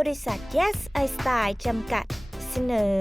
บริษัท Yes I Style จำกัด เสนอ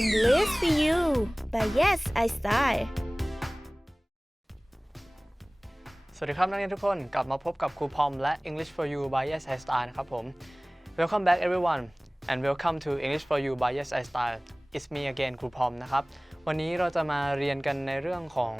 English for you by Yes I Style สวัสดีครับนักเรียนทุกคน กลับมาพบกับครูพอมและ English for You by Yes I Style นะครับผม Welcome back everyone and welcome to English for You by Yes I Style It's me again ครูพอมนะครับ วันนี้เราจะมาเรียนกันในเรื่องของ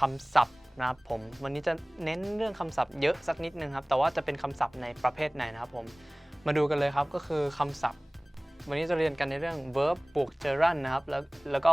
คำศัพท์ นะครับผมวันนี้จะเน้นเรื่องคำศัพท์เยอะสักนิดนึงครับแต่ว่าจะเป็นคำศัพท์ในประเภทไหนนะครับผมมาดูกันเลยครับก็คือคำศัพท์ วันนี้จะเรียนกันในเรื่อง verb บวก gerund นะครับแล้วแล้วก็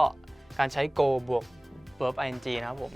การใช้ go บวก verb ing นะครับผม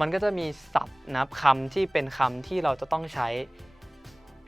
มันก็จะมีศัพท์นะครับคำที่เป็นคำที่เราจะต้องใช้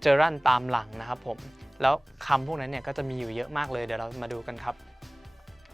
เจอรันตามหลังนะครับผมแล้วคำพวกนั้นเนี่ยก็จะมีอยู่เยอะมากเลยเดี๋ยวเรามาดูกันครับ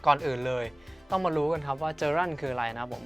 ก่อนอื่นเลย ต้องมารู้กันครับว่าเจอรันคืออะไรนะครับผม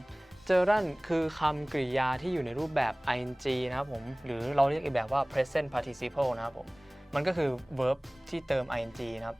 เจอรันคือคำกริยาที่อยู่ในรูปแบบ ing นะครับผม หรือเราเรียกอีกแบบว่า present participle นะครับผม มันก็คือ verb ที่เติม ing นะครับ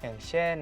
อย่างเช่น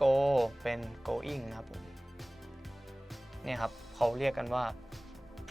go เป็น going นะครับผมเนี่ยครับเขาเรียกกันว่า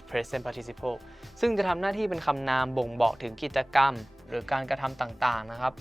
present participle ซึ่งจะทำหน้าที่เป็นคำนามบ่งบอกถึงกิจกรรม หรือการกระทำต่างๆนะครับ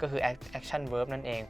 ก็คือ action verb นั่นเอง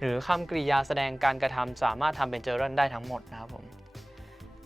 หรือคำกริยาแสดงการกระทำสามารถทำเป็น gerund ได้ทั้งหมดนะครับผม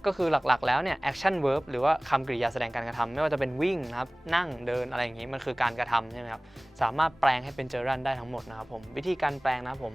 ก็คือหลักๆ แล้วเนี่ย action verb หรือว่าคำกริยาแสดงการกระทำไม่ว่าจะเป็นวิ่งนะครับนั่งเดินอะไรอย่างนี้มันคือการกระทำใช่ไหมครับสามารถแปลงให้เป็น gerund ได้ทั้งหมดนะครับผมวิธีการแปลงนะครับผม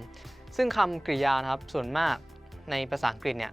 ซึ่งคำกริยานะครับส่วนมากในภาษาอังกฤษเนี่ย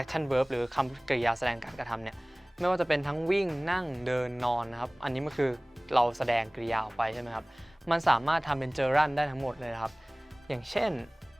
action verb หรือคำกริยาแสดงการกระทำเนี่ยไม่ว่าจะเป็นทั้งวิ่งนั่งเดินนอนนะครับอันนี้มันคือเราแสดงกริยาออกไปใช่ไหมครับมันสามารถทำเป็นเจอรันได้ทั้งหมดเลยนะครับ อย่างเช่น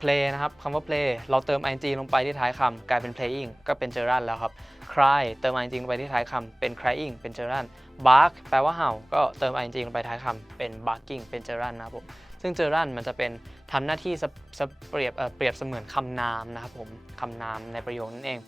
play นะครับคำว่า play เราเติม ing ลงไปที่ท้ายคำกลายเป็น playing ก็เป็นเจอรันแล้วครับ cry เติม ing ลงไปที่ท้ายคำเป็น crying เป็นเจอรัน bark แปลว่าเห่า ก็เติม ing ลงไปท้ายคำเป็น barking เป็นเจอรันนะครับผมซึ่งเจอรันมันจะเป็นทำหน้าที่สเปรียบเเปรียบเสมือนคำนามนะครับผมคำนามในประโยคนั่นเอง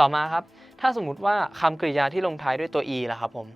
ต่อมาครับ ถ้าสมมติว่าคำกริยาที่ลงท้ายด้วยตัว e ล่ะครับผม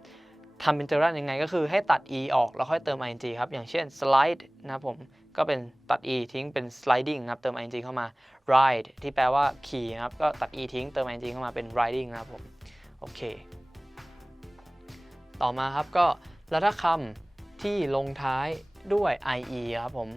ทำเป็นเจอรันยังไงก็คือให้ตัด e ออกแล้วค่อยเติม ing ครับ อย่างเช่น slide นะครับผม ก็เป็นตัด e ทิ้งเป็น sliding นะครับ เติม ing เข้ามา ride ที่แปลว่าขี่นะครับ ก็ตัด e ทิ้งเติม ing เข้ามาเป็น riding นะครับผม โอเค ต่อมาครับก็แล้วถ้าคำที่ลงท้ายด้วย ie ครับผม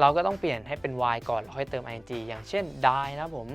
เราก็ต้องเปลี่ยนให้เป็น y ก่อนแล้วค่อยเติม ing อย่างเช่น die นะครับผม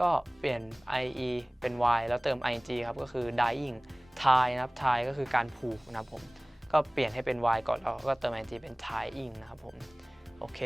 ก็เปลี่ยน ie เป็น y แล้วเติม ing ครับ ก็คือ dying tie นะครับ tie ก็คือการผูกนะครับผม ก็เปลี่ยนให้เป็น y ก่อนแล้วก็เติม ing เป็น tying นะครับผม โอเค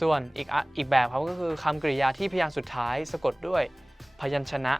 ส่วนอีกอีกแบบครับก็คือคำกริยาที่พยางค์สุดท้ายสะกดด้วยพยัญชนะ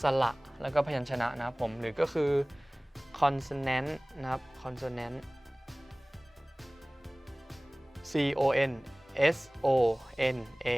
สระ แล้วก็พยัญชนะนะครับผม หรือก็คือ consonant นะครับ consonant C O N S O N A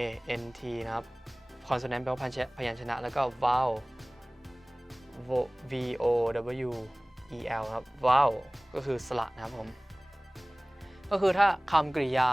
N T นะครับ consonant แปลว่าพยัญชนะพยัญชนะแล้วก็ vowel Vo- W E L ครับ vowel ก็คือสระนะครับผม ก็คือถ้าคำกริยา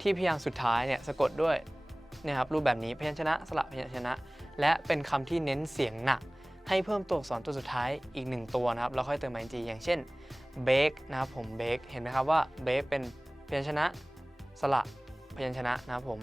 ที่พยางค์สุดท้ายเนี่ยสะกดด้วยนี่ยครับรูปแบบนี้พยัญชนะสระพยัญชนะ และเป็นคำที่เน้นเสียงหนัก ให้เพิ่มตัวอักษรตัวสุดท้ายอีกหนึ่งตัวนะครับแล้วค่อยเติม ing อย่างเช่น bake นะครับผม bake เห็นไหมครับว่า bake เป็นพยัญชนะสระพยัญชนะนะครับผม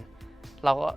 เราก็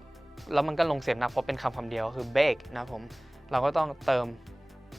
แล้วมันก็ลงเสียงหนักเพราะเป็นคำคำเดียวคือ bake นะครับผมเราก็ต้องเติม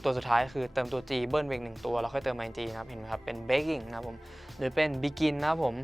ตัวสุดท้ายคือเติมตัว g เบิ้ลเวงหนึ่งตัวแล้วค่อยเติม ing นะครับเห็นไหมครับเป็น baking นะครับผมหรือเป็น begin นะครับผม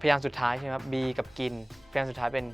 พยางค์สุดท้ายใช่ไหมครับ b กับกินพยางค์สุดท้ายเป็น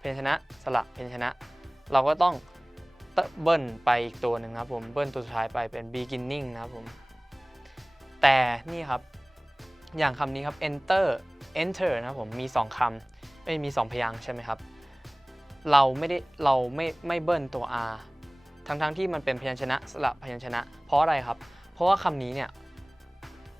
พยัญชนะสระพยัญชนะ เราก็ต้องเตเบิ้ลไปอีกตัวหนึ่งนะครับผมเบิ้ลตัวสุดท้ายไปเป็น beginning นะครับผมแต่นี่ครับอย่างคำนี้ครับ enter enter นะครับผมมี 2คำไม่มี 2 พยางค์ใช่ไหมครับ เราไม่ได้เราไม่ไม่เบิ้ลตัว r ทั้งๆที่มันเป็นพยัญชนะสระพยัญชนะ เพราะอะไรครับ เพราะว่าคำนี้เนี่ย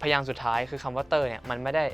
พยางค์สุดท้ายคือคำว่าเตอร์เนี่ยมันไม่ได้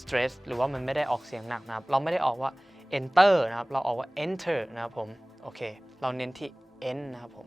stress หรือว่ามันไม่ได้ออกเสียงหนักนะครับ เราไม่ได้ออกว่า enter นะครับ เราออกว่า enter นะครับผม โอเค เราเน้นที่ n นะครับผม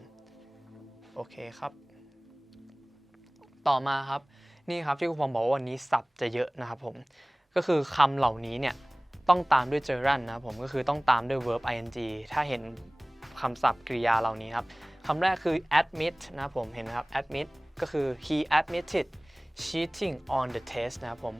โอเคครับ ต่อมาครับ นี่ครับที่ครูพอมบอกว่าวันนี้ศัพท์จะเยอะนะครับผม ก็คือคำเหล่านี้เนี่ยต้องตามด้วย gerund นะครับผม ก็คือต้องตามด้วย verb ing ถ้าเห็น คำศัพท์กริยาเหล่านี้ครับคำแรกคือ admit นะครับผมเห็นไหมครับ admit ก็คือ he admitted cheating on the test นะครับผม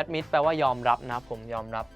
admit แปลว่ายอมรับนะครับผมยอมรับ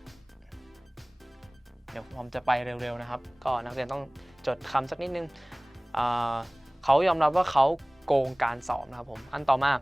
เดี๋ยวผมจะไปเร็วๆนะครับ ก็นักเรียนต้องจดคำสักนิดนึงเขายอมรับว่าเขาโกงการสอบนะครับผม อันต่อมา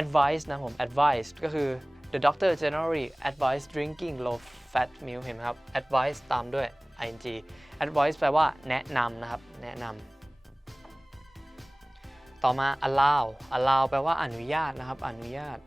advice นะผม advice ก็คือ the doctor generally advise drinking low fat milk เห็นไหมครับ advice ตามด้วย ing advice แปลว่าแนะนำนะครับ แนะนำต่อมา allow allow แปลว่าอนุญาตนะครับ อนุญาต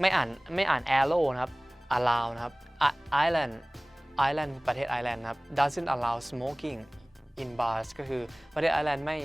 ไม่อ่านไม่อ่าน arrow นะครับ allow นะครับ I- Ireland Ireland ประเทศไอร์แลนด์นะครับ doesn't allow smoking in bars ก็คือประเทศไอร์แลนด์ไม่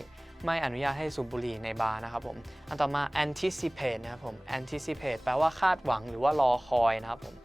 ไม่อนุญาตให้สูบบุหรี่ในบาร์นะครับผม อันต่อมา anticipate นะครับผม anticipate แปลว่าคาดหวังหรือว่ารอคอยนะครับผม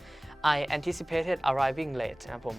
I anticipated arriving late นะครับผม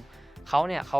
เขาเนี่ยเขา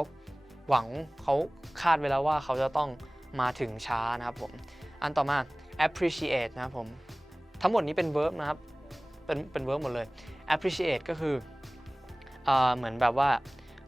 หวังเขาคาดไว้แล้วว่าเขาจะต้องมาถึงช้านะครับผม อันต่อมา appreciate นะครับผม ทั้งหมดนี้เป็น verb นะครับ เป็นเป็น verb หมดเลย appreciate ก็คืออ่าเหมือนแบบว่า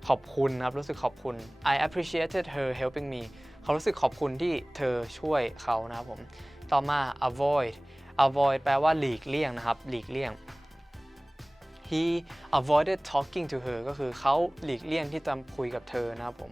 ขอบคุณนะครับ รู้สึกขอบคุณ I appreciated her helping me เขารู้สึกขอบคุณที่เธอช่วยเขานะครับผม ต่อมา avoid avoid แปลว่าหลีกเลี่ยงนะครับ หลีกเลี่ยง he avoided talking to her ก็คือเขาหลีกเลี่ยงที่จะคุยกับเธอนะครับผม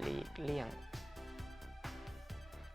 หลีกเลี่ยง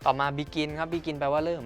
ต่อมา begin ครับ begin แปลว่าเริ่ม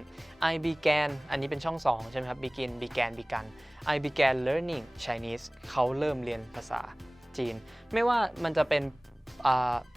I began อันนี้เป็นช่อง2ใช่ไหมครับ begin began began I began learning Chinese เขาเริ่มเรียนภาษาจีน ไม่ว่ามันจะเป็น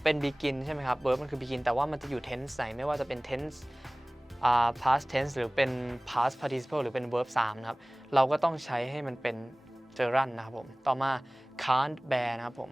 เป็น begin ใช่ไหมครับ verb มันคือ begin แต่ว่ามันจะอยู่ tense ไหน ไม่ว่าจะเป็น tense past tense หรือเป็น past participle หรือเป็น verb 3 นะครับ เราก็ต้องใช้ให้มันเป็น gerund นะครับผมต่อมา can't bear นะครับผม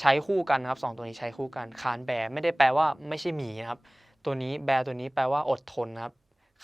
ใช้คู่กันนะครับสองตัวนี้ใช้คู่กัน can't bear ไม่ได้แปลว่าไม่ใช่หมีนะครับตัวนี้ bear ตัวนี้แปลว่าอดทนนะครับ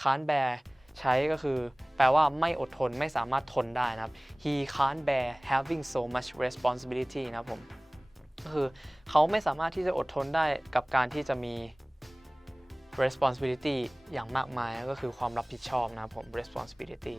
can't bear ใช้ก็คือ แปลว่าไม่อดทนไม่สามารถทนได้นะครับ he can't bear having so much responsibility นะครับผมก็คือเขาไม่สามารถที่จะอดทนได้กับการที่จะมี responsibility อย่างมากมายก็คือความรับผิดชอบนะครับผม responsibility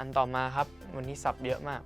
อันต่อมาครับ วันนี้สับเยอะมาก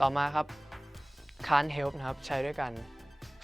ต่อมาครับ can't help นะครับ ใช้ด้วยกัน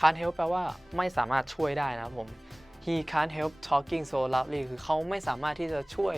can't help แปลว่าไม่สามารถช่วยได้นะครับผม he can't help talking so loudly คือเขาไม่สามารถที่จะช่วย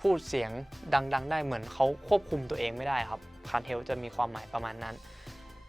พูดเสียงดัง ๆ ได้เหมือนเขาควบคุมตัวเองไม่ได้ครับ can't help จะมีความหมายประมาณนั้น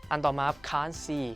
อันต่อมาครับ can't see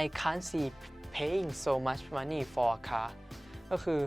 I can't see paying so much money for a car ก็คือ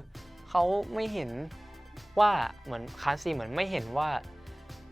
เขาไม่เห็น ว่าเหมือน can't see เหมือนไม่เห็นว่า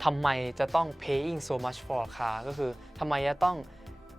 ทำไมจะต้อง paying so much for a car ก็คือทำไมจะต้อง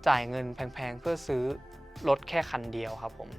จ่ายเงินแพงๆ เพื่อซื้อรถแค่คันเดียวครับผม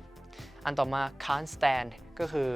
อันต่อมา can't stand ก็คือ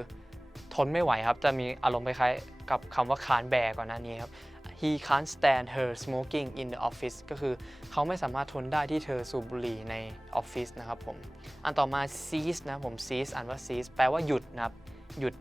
ทนไม่ไหวครับ จะมีอารมณ์คล้ายๆกับคำว่า can't bear ก่อนหน้านี้ครับ he can't stand her smoking in the office ก็คือเขาไม่สามารถทนได้ที่เธอสูบบุหรี่ในออฟฟิศนะครับผม อันต่อมา cease นะผม cease อ่านว่า cease แปลว่าหยุดนะครับ หยุด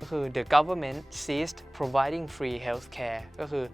ก็คือ the government ceased providing free health care ก็คือ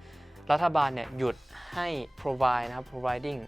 รัฐบาลเนี่ยหยุดให้ provide นะครับ providing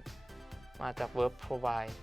มาจาก verb provide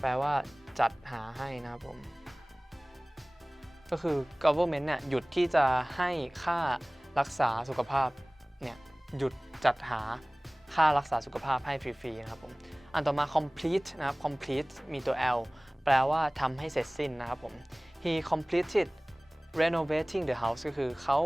แปลว่าจัดหาให้นะครับผม ก็คือ government เนี่ยหยุดที่จะให้ค่ารักษาสุขภาพเนี่ยหยุดจัดหาค่ารักษาสุขภาพให้ฟรีๆนะครับผม อันต่อมา complete นะครับ complete มีตัว L แปลว่าทำให้เสร็จสิ้นนะครับผม he completed renovating the house ก็คือเขา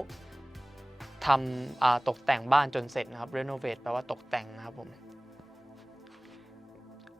ทำตกแต่งบ้านจนเสร็จนะครับ renovate แปลว่าตกแต่งนะครับผม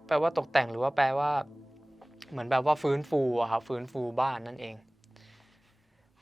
แปลว่าตกแต่งหรือว่าแปลว่า เหมือนแบบว่าฟื้นฟูอะครับ ฟื้นฟูบ้านนั่นเอง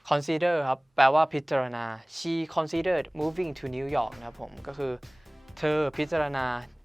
consider ครับ แปลว่าพิจารณา she considered moving to New York นะครับผม ก็คือ เธอพิจารณา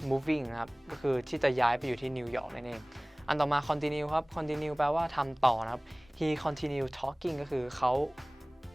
moving นะครับ ก็คือที่จะย้ายไปอยู่ที่นิวยอร์กนั่นเอง อันต่อมา continue ครับ continue แปลว่าทำต่อนะครับ he continue talking ก็คือเขา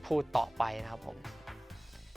พูดต่อไปนะครับผม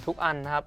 ทุกอันนะครับ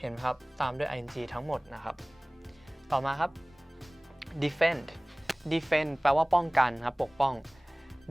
เห็นไหมครับ ตามด้วย ing ทั้งหมดนะครับ ต่อมาครับ defend defend แปลว่าป้องกันครับ ปกป้อง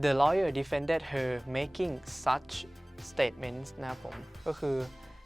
the lawyer defended her making such statements นะครับผม ก็คือ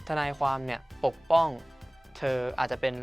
ทนายความเนี่ยปกป้องเธออาจจะเป็น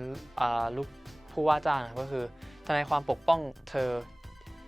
ลูกผู้ว่าจ้างก็คือทนายความปกป้องเธอ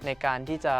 ในการที่จะ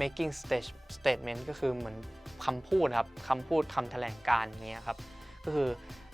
making state- statement ก็คือเหมือนคำพูดครับคำพูดคำแถลงการณ์อย่างเงี้ยครับ ก็คือ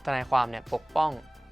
ทนายความเนี่ยปกป้อง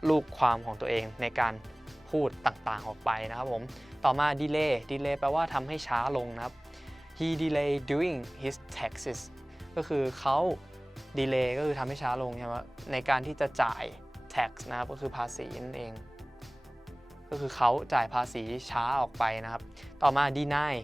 ลูกความของตัวเองในการพูดต่างๆออกไปนะครับผม ต่อมา delay delay แปลว่าทำให้ช้าลงนะครับ he delayed doing his taxes ก็คือเขา delay ก็คือทำให้ช้าลงใช่ไหมในการที่จะจ่าย tax นะครับก็คือภาษีนั่นเอง ก็คือเขาจ่ายภาษีช้าออกไปนะครับ ต่อมา deny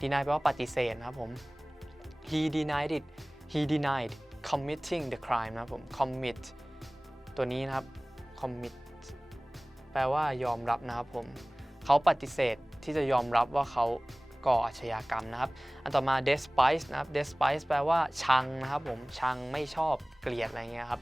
deny แปลว่าปฏิเสธนะครับผม he denied it he denied committing the crime นะครับผม commit ตัวนี้นะครับ commit แปลว่ายอมรับนะครับผม เขาปฏิเสธที่จะยอมรับว่าเขาก่ออาชญากรรมนะครับ อันต่อมา despise นะครับ despise แปลว่าชังนะครับผม ชังไม่ชอบเกลียดอะไรเงี้ยครับ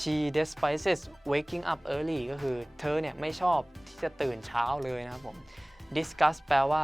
she despises waking up early ก็คือเธอเนี่ยไม่ชอบที่จะตื่นเช้าเลยนะครับผม discuss แปลว่า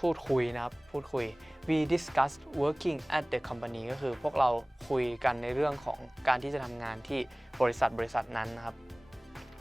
พูดคุยนะครับ พูดคุย we discussed working at the company ก็คือพวกเราคุยกันในเรื่องของการที่จะทำงานที่บริษัทบริษัทนั้นนะครับ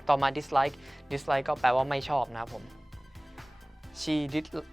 ต่อมา dislike dislike ก็แปลว่าไม่ชอบนะครับผม she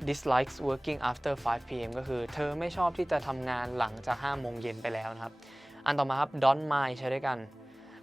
dislikes working after 5 p.m. ก็คือเธอไม่ชอบที่จะทำงานหลังจาก5โมงเย็นไปแล้วนะครับ อันต่อมาครับ don't mind ใช้ด้วยกัน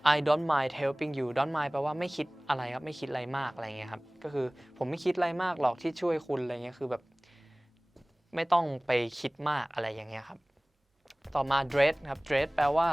I don't mind helping you don't mind แปลว่าไม่คิดอะไรครับ ไม่คิดอะไรมากอะไรเงี้ยครับ ก็คือผมไม่คิดอะไรมากหรอกที่ช่วยคุณอะไรเงี้ย คือแบบ ไม่ต้องไปคิดมากอะไรอย่างเงี้ยครับ ต่อมา dread ครับ dread แปลว่า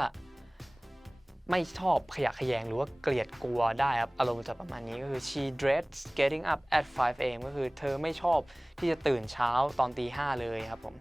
ไม่ชอบขยะแขยงหรือว่าเกลียดกลัวได้ครับ อารมณ์จะประมาณนี้ก็คือ she dreads getting up at 5 a.m. ก็คือเธอไม่ชอบที่จะตื่นเช้าตอนตีห้าเลยครับผม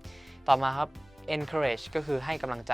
ต่อมาครับ encourage ก็คือให้กำลังใจ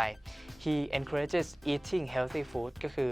he encourages eating healthy food ก็คือ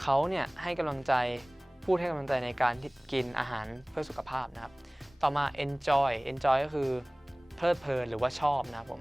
เขาเนี่ยให้กำลังใจพูดให้กำลังใจในการกินอาหารเพื่อสุขภาพนะครับ ต่อมา enjoy enjoy ก็คือเพลิดเพลินหรือว่าชอบนะผม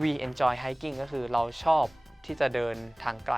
we enjoy hiking ก็คือเราชอบที่จะเดินทางไกล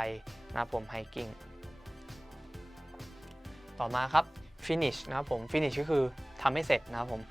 นะผม hiking ต่อมาครับ finish นะครับผม finish ก็คือทำให้เสร็จนะครับผม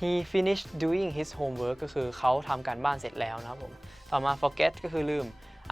he finished doing his homework ก็คือเขาทำการบ้านเสร็จแล้วนะครับผม ต่อมา forget ก็คือลืม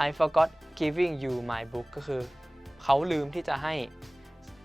I forgot giving you my book ก็คือเขาลืมที่จะให้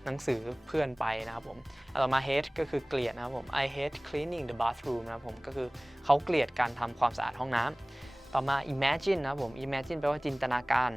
หนังสือเพื่อนไปนะครับผมต่อมา hate ก็คือเกลียดนะครับผม I hate cleaning the bathroom นะครับผมก็คือเขาเกลียดการทำความสะอาดห้องน้ำต่อมา imagine นะครับผม imagine แปลว่าจินตนาการ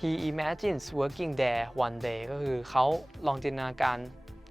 he imagines working there one day ก็คือเขาลองจินตนาการ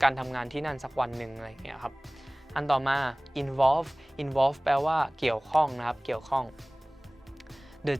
การทำงานที่นั่นสักวันหนึ่งอะไรอย่างเงี้ยครับ อันต่อมา involve involve แปลว่าเกี่ยวข้องนะครับ เกี่ยวข้อง the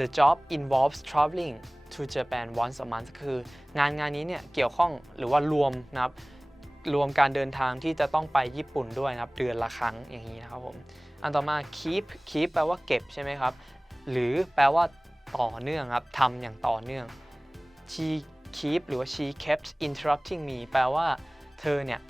the job involves traveling to Japan once a month คืองานงานนี้เนี่ยเกี่ยวข้องหรือว่ารวมนะครับรวมการเดินทางที่จะต้องไปญี่ปุ่นด้วยนะครับเดือนละครั้งอย่างนี้นะครับผมอันต่อมา keep keep แปลว่าเก็บใช่ไหมครับ หรือแปลว่าต่อเนื่องครับทำอย่างต่อเนื่อง she keep หรือว่า she kept interrupting me แปลว่าเธอเนี่ย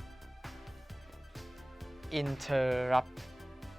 interrupt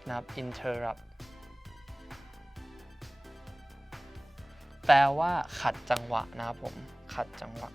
นะครับ interrupt แปลว่าขัดจังหวะนะครับผม ขัดจังหวะ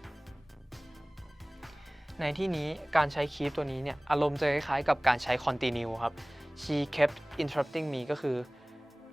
ในที่นี้การใช้ keep ตัวนี้เนี่ย อารมณ์จะคล้ายๆกับการใช้ continue ครับ she kept interrupting me ก็คือ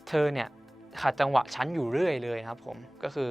เธอเนี่ย ขัดจังหวะฉันอยู่เรื่อยเลยนะครับผม ก็คือ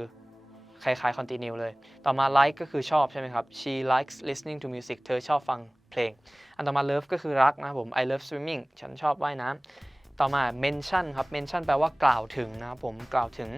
คล้ายๆ continue เลย ต่อมา like ก็คือชอบใช่ไหมครับ she likes listening to music เธอชอบฟังเพลง อันต่อมา love ก็คือรักนะครับผม I love swimming ฉันชอบว่ายน้ำ ต่อมา mention ครับ mention แปลว่ากล่าวถึงนะครับผมกล่าวถึง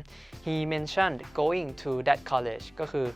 he mentioned going to that college ก็คือ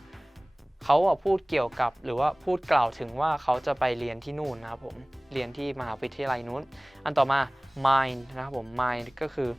เขาพูดเกี่ยวกับหรือว่าพูดกล่าวถึงว่าเขาจะไปเรียนที่นู่นนะครับผมเรียนที่มหาวิทยาลัยนู้น อันต่อมา mind นะครับผม mind ก็คือ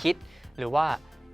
คิดหรือว่า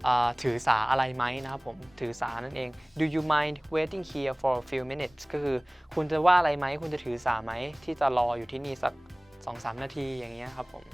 อ่าถือสาอะไรไหมนะครับผมถือสานั่นเอง do you mind waiting here for a few minutes ก็คือคุณจะว่าอะไรไหม คุณจะถือสาไหม ที่จะรออยู่ที่นี่สัก 2-3 นาทีอย่างเงี้ยครับผม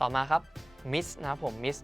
ต่อมาครับ miss นะครับผม miss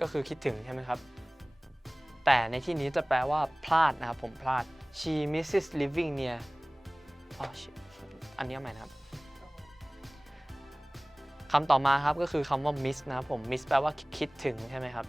ก็คือคิดถึงใช่ไหมครับ แต่ในที่นี้จะแปลว่าพลาดนะครับผมพลาด she misses living near อ๋อ shit อันนี้ใหม่นะครับคำต่อมาครับก็คือคำว่า miss นะครับผม miss แปลว่าคิดถึงใช่ไหมครับ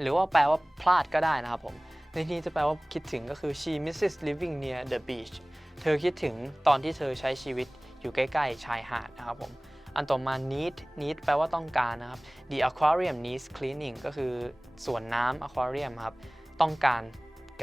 หรือว่าแปลว่าพลาดก็ได้นะครับผม ในที่นี้จะแปลว่าคิดถึงก็คือ she misses living near the beach เธอคิดถึงตอนที่เธอใช้ชีวิตอยู่ใกล้ ๆ ชายหาดนะครับผม อันต่อมา need need แปลว่าต้องการนะครับ the aquarium needs cleaning ก็คือส่วนน้ำ aquarium ครับต้องการ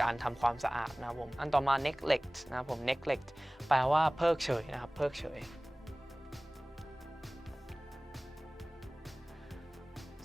การทำความสะอาดนะครับผม อันต่อมา neglect นะครับผม neglect แปลว่าเพิกเฉยนะครับเพิกเฉย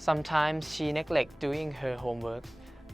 sometimes she neglect doing her homework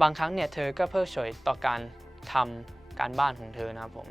บางครั้งเนี่ยเธอก็เพิกเฉยต่อการทำการบ้านของเธอนะครับผม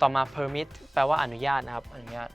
ต่อมา permit แปลว่าอนุญาตนะครับอนุญาต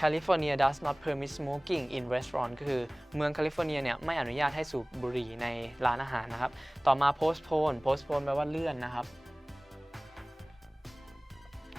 California does not permit smoking in restaurant ก็คือเมืองแคลิฟอร์เนียเนี่ยไม่อนุญาตให้สูบบุหรี่ในร้านอาหารนะครับ ต่อมา postpone postpone แปลว่าเลื่อนนะครับ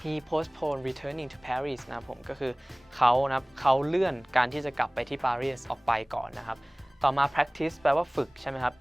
he postponed returning to Paris นะผมก็คือเขานะเขาเลื่อนการที่จะกลับไปที่ปารีสออกไปก่อนนะครับ ต่อมา practice แปลว่าฝึกใช่ไหมครับ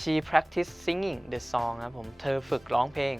she practiced singing the song นะผมเธอฝึกร้องเพลง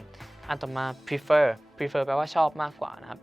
อันต่อมา prefer prefer แปลว่าชอบมากกว่านะครับ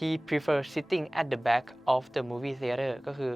he prefers sitting at the back of the movie theater ก็คือ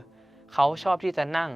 เขาชอบที่จะนั่ง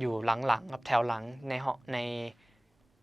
อยู่หลังๆครับแถวหลังในหอใน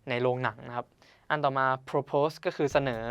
ในโรงหนังนะครับ อันต่อมา propose ก็คือเสนอ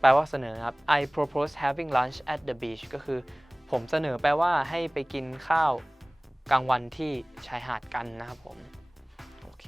แปลว่าเสนอครับ I propose having lunch at the beach ก็คือผมเสนอแปลว่าให้ไปกินข้าวกลางวันที่ชายหาดกันนะครับผม โอเค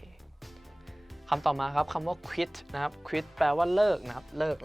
คำต่อมาครับคำว่า quit นะครับ quit แปลว่าเลิกนะครับ เลิก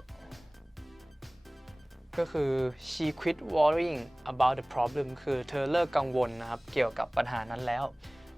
ก็คือ she quit worrying about the problem คือเธอเลิกกังวลนะครับ เกี่ยวกับปัญหานั้นแล้ว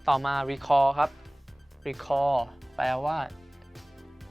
ต่อมา recall ครับ recall แปลว่า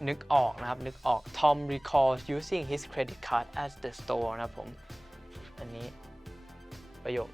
นึกออกนะครับ นึกออก Tom recalls using his credit card at the store นะครับผม อันนี้ประโยค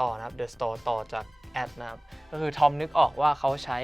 ต่อนะครับ the store ต่อจาก at นะครับ ก็คือ Tom นึกออกว่าเขาใช้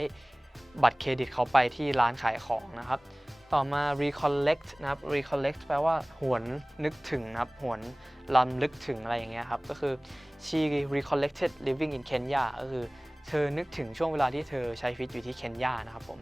บัตรเครดิตเขาไปที่ร้านขายของนะครับ ต่อมา recollect นะครับ recollect แปลว่าหวนนึกถึงนะครับ หวนลำลึกถึงอะไรอย่างเงี้ยครับ ก็คือ she recollected living in Kenya ก็คือเธอนึกถึงช่วงเวลาที่เธอใช้ชีวิตอยู่ที่เคนยานะครับผม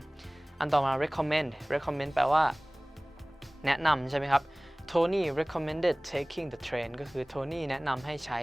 อันต่อมา recommend recommend แปลว่า แนะนำใช่ไหมครับ Tony recommended taking the train ก็คือโทนี่แนะนำให้ใช้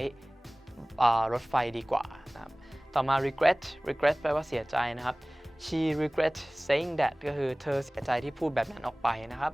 รถไฟดีกว่านะครับ ต่อมา regret regret แปลว่าเสียใจนะครับ she regret saying that ก็คือเธอเสียใจที่พูดแบบนั้นออกไปนะครับ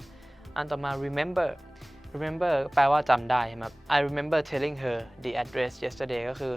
อันต่อมา remember remember แปลว่าจำได้ใช่ไหมครับ I remember telling her the address yesterday ก็คือ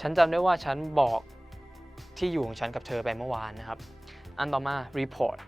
ฉันจำได้ว่าฉันบอกที่อยู่ของฉันกับเธอไปเมื่อวานนะครับ อันต่อมา report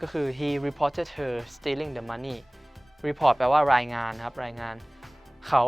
ก็คือ he reported her stealing the money report แปลว่ารายงานนะครับรายงาน เขา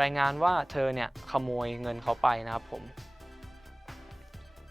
รายงานว่าเธอเนี่ยขโมยเงินเขาไปนะครับผม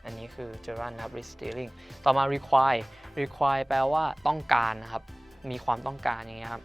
อันนี้คือ gerund นะครับ stealing ต่อมา require require แปลว่าต้องการนะครับ มีความต้องการอย่างเงี้ยครับ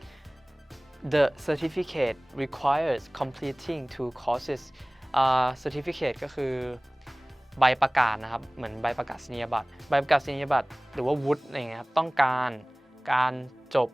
the certificate requires completing two courses อ่า certificate ก็คือใบประกาศนะครับ เหมือนใบประกาศนียบัตร ใบประกาศนียบัตร หรือว่าวุฒิอะไรเงี้ยครับ ต้องการการจบ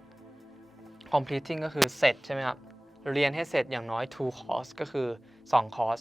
completing ก็คือเสร็จใช่ไหมครับ เรียนให้เสร็จอย่างน้อย two course ก็คือ2คอร์ส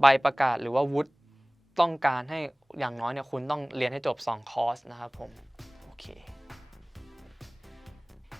ใบประกาศหรือว่าวุฒิ ต้องการให้อย่างน้อยเนี่ยคุณต้องเรียนให้จบ 2 คอร์สนะครับผมโอเค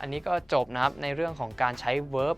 อันนี้ก็จบนะครับในเรื่องของการใช้ verb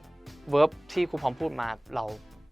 verb ที่ครูพร้อมพูดมาเรา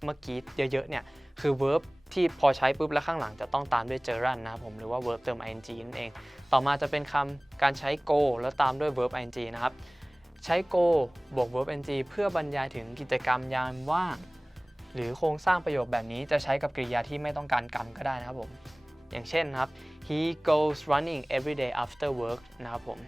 เมื่อกี้เยอะๆเนี่ยคือ verb ที่พอใช้ปุ๊บแล้วข้างหลังจะต้องตามด้วย gerund นะครับผมหรือว่า verb เติม ing นั่นเอง ต่อมาจะเป็นคำการใช้ go แล้วตามด้วย verb ing นะครับใช้ go บวก verb ing เพื่อบรรยายถึงกิจกรรมยามว่าง หรือโครงสร้างประโยคแบบนี้จะใช้กับกริยาที่ไม่ต้องการกรรมก็ได้นะครับผม อย่างเช่นนะครับ he goes running every day after work นะครับผม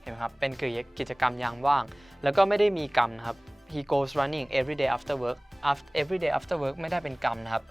เห็นไหมครับ เป็นกริยากิจกรรมยามว่าง แล้วก็ไม่ได้มีกรรมนะครับ he goes running every day after work after every day after work ไม่ได้เป็นกรรมนะครับ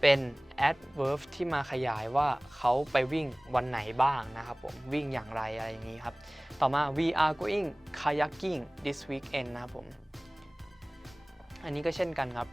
เป็น adverb ที่มาขยายว่าเขาไปวิ่งวันไหนบ้างนะครับผม วิ่งอย่างไรอะไรอย่างนี้ครับ ต่อมา we are going kayaking this weekend นะครับผม อันนี้ก็เช่นกันครับ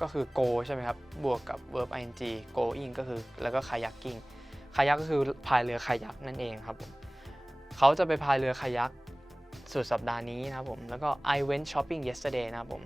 ก็คือ go ใช่ไหมครับ บวกกับ verb ing going ก็คือแล้วก็ kayaking คายักก็คือพายเรือคายักนั่นเองครับผมเขาจะไปพายเรือคายักสุดสัปดาห์นี้นะครับผม แล้วก็ I went shopping yesterday นะครับผม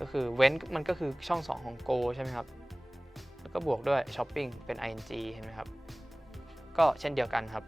ก็คือ went มันก็คือช่อง 2 ของ go ใช่ไหมครับ แล้วก็บวกด้วย shopping เป็น ing เห็นไหมครับ ก็เช่นเดียวกันครับ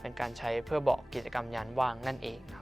เป็นการใช้เพื่อบอกกิจกรรมยานว่างนั่นเองนะครับ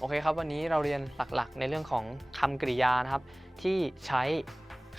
โอเคครับ วันนี้เราเรียนหลักๆ ในเรื่องของคำกริยานะครับ ที่ใช้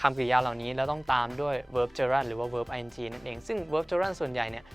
คำกริยาเหล่านี้แล้วต้องตามด้วย verb gerund หรือว่า verb ing นั่นเอง ซึ่ง verb gerund ส่วนใหญ่เนี่ย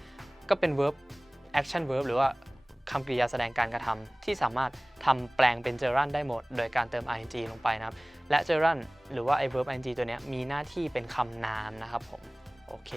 ก็เป็น verb action verb หรือว่าคำกริยาแสดงการกระทำที่สามารถทำแปลงเป็น gerund ได้หมด โดยการเติม ing ลงไปนะครับ และ gerund หรือว่าไอ้ verb ing ตัวนี้มีหน้าที่เป็นคำนามนะครับผมโอเค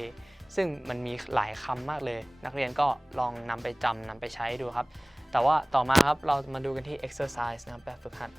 ซึ่งมันมีหลายคำมากเลย นักเรียนก็ลองนำไปจำนำไปใช้ดูครับ แต่ว่าต่อมาครับเรามาดูกันที่ exercise นะครับแบบฝึกหัด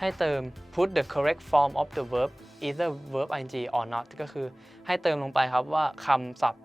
ให้เติม put the correct form of the verb either verb ing or not ก็คือให้เติมลงไปครับว่าคำศัพท์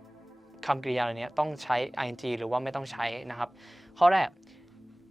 คำกริยาเหล่านี้ต้องใช้ ing หรือว่าไม่ต้องใช้นะครับ ข้อแรก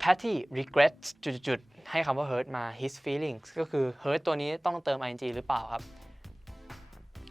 Patty regrets จุดๆให้คำว่า hurt มา his feelings ก็คือ hurt ตัวนี้ต้องเติม ing หรือเปล่าครับ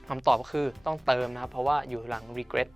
คำตอบก็คือต้องเติมนะครับ เพราะว่าอยู่หลัง regret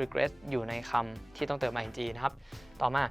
regret อยู่ในคำที่ต้องเติม ing นะครับ ต่อมา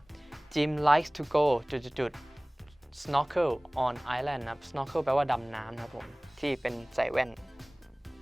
Jim likes to go จุดๆๆ snorkel on island นะครับ snorkel แปลว่าดำน้ำนะครับผม ที่เป็นใส่แว่น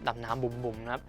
ดำน้ำบุ๋มๆนะครับ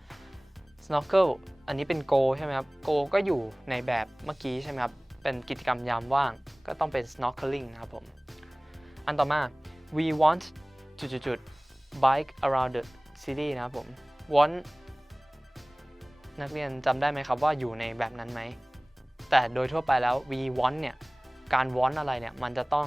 snorkel อันนี้เป็น go ใช่ไหมครับ go ก็อยู่ในแบบเมื่อกี้ใช่ไหมครับ เป็นกิจกรรมยามว่าง ก็ต้องเป็น snorkeling นะครับผม อันต่อมา we want จุดๆๆ bike around the city นะครับผม want นักเรียนจำได้ไหมครับว่าอยู่ในแบบนั้นไหม แต่โดยทั่วไปแล้ว we want เนี่ย การ want อะไรเนี่ยมันจะต้อง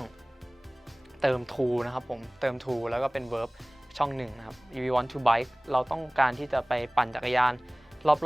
เติม to นะครับผมเติม to แล้วก็เป็น verb ช่องหนึ่งนะครับ we want to bike เราต้องการที่จะไปปั่นจักรยาน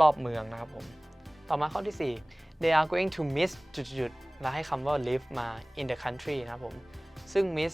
รอบๆเมืองนะครับผม ต่อมาข้อที่ 4 they are going to miss จุดๆๆแล้วให้คำว่า live มา in the country นะครับผม ซึ่ง miss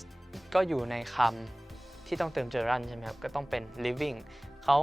ก็อยู่ในคำที่ต้องเติม gerund ใช่ไหมครับ ก็ต้องเป็น living เขา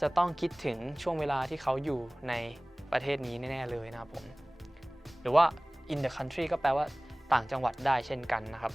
จะต้องคิดถึงช่วงเวลาที่เขาอยู่ในประเทศนี้แน่ ๆ เลยนะครับผม หรือว่า in the country ก็แปลว่า ต่างจังหวัดได้เช่นกันนะครับ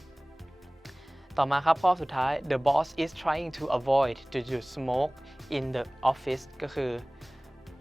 ต่อมาครับข้อสุดท้าย the boss is trying to avoid จุดๆ smoke in the office ก็คือ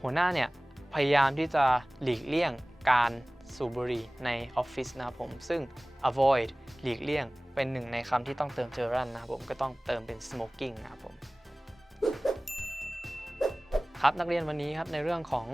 หัวหน้าเนี่ย พยายามที่จะหลีกเลี่ยงการสูบบุหรี่ในออฟฟิศนะครับผม ซึ่ง avoid หลีกเลี่ยงเป็นหนึ่งในคำที่ต้องเติม gerund นะครับผม ก็ต้องเติมเป็น smoking นะครับผม ครับนักเรียนวันนี้ครับในเรื่องของ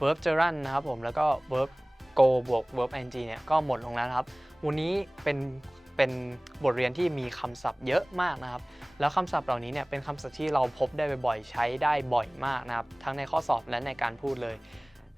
verb gerund นะครับผม แล้วก็ verb go บวก verb ing เนี่ย ก็หมดลงแล้วครับ วันนี้เป็นเป็นบทเรียนที่มีคำศัพท์เยอะมากนะครับ แล้วคำศัพท์เหล่านี้เนี่ยเป็นคำศัพท์ที่เราพบได้บ่อยๆ ใช้ได้บ่อยมากนะครับ ทั้งในข้อสอบและในการพูดเลย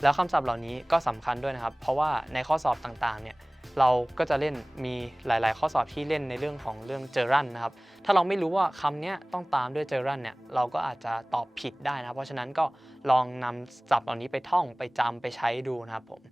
แล้วคำศัพท์เหล่านี้ก็สำคัญด้วยนะครับ เพราะว่าในข้อสอบต่างๆ เนี่ยเราก็จะเล่นมีหลาย ๆ ข้อสอบที่เล่นในเรื่องของเรื่องเจอรันนะครับ ถ้าเราไม่รู้ว่าคำนี้ต้องตามด้วยเจอรันเนี่ยเราก็อาจจะตอบผิดได้นะ เพราะฉะนั้นก็ลองนำศัพท์เหล่านี้ไปท่องไปจำไปใช้ดูนะครับผม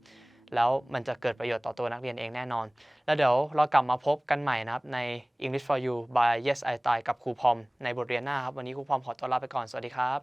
แล้วมันจะเกิดประโยชน์ต่อตัวนักเรียนเองแน่นอน แล้วเดี๋ยวเรากลับมาพบกันใหม่นะครับ ใน English for You by Yes I Die กับครูพอม ในบทเรียนหน้าครับ วันนี้ครูพอมขอตัวลาไปก่อน สวัสดีครับ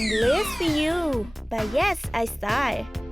English for you by Yes I Style